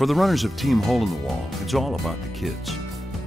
For the runners of Team Hole in the Wall, it's all about the kids.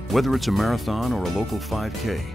Whether it's a marathon or a local 5K,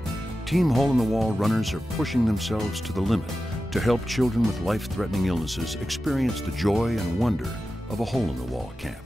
Team Hole in the Wall runners are pushing themselves to the limit to help children with life-threatening illnesses experience the joy and wonder of a Hole in the Wall camp.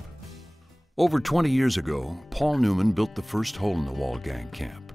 Over 20 years ago, Paul Newman built the first Hole in the Wall Gang camp.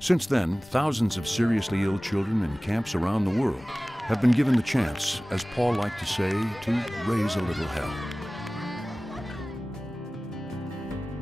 Since then, thousands of seriously ill children in camps around the world have been given the chance, as Paul liked to say, to raise a little hell.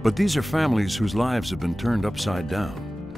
But these are families whose lives have been turned upside down.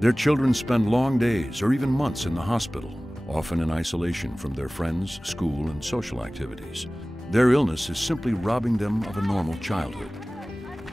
Their children spend long days or even months in the hospital, often in isolation from their friends, school, and social activities. Their illness is simply robbing them of a normal childhood.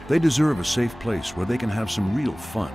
They deserve a safe place where they can have some real fun,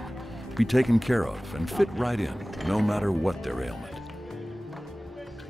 be taken care of, and fit right in, no matter what their ailment.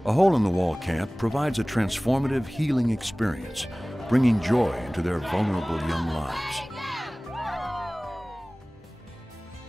A Hole in the Wall camp provides a transformative healing experience, bringing joy into their vulnerable young lives.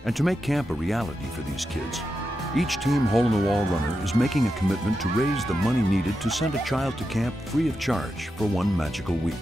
And to make camp a reality for these kids, each Team Hole in the Wall runner is making a commitment to raise the money needed to send a child to camp free of charge for one magical week.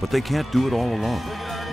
But they can't do it all alone.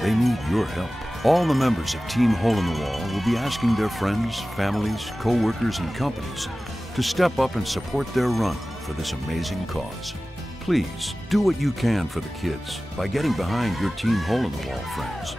They need your help. All the members of Team Hole in the Wall will be asking their friends, families, co-workers, and companies to step up and support their run for this amazing cause. Please do what you can for the kids by getting behind your Team Hole in the Wall friends.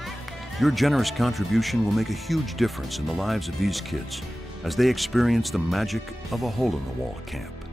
Your generous contribution will make a huge difference in the lives of these kids as they experience the magic of a hole in the wall camp.